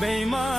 বেইমানি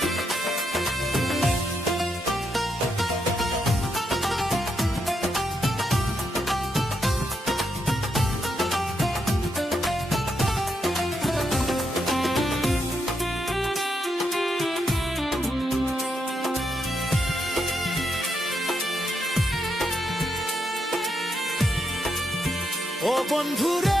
ও বন্ধু রে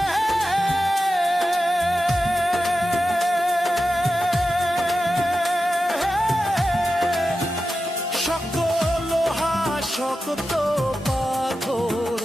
সকল লোহা শক্ত পাথর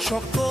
সকল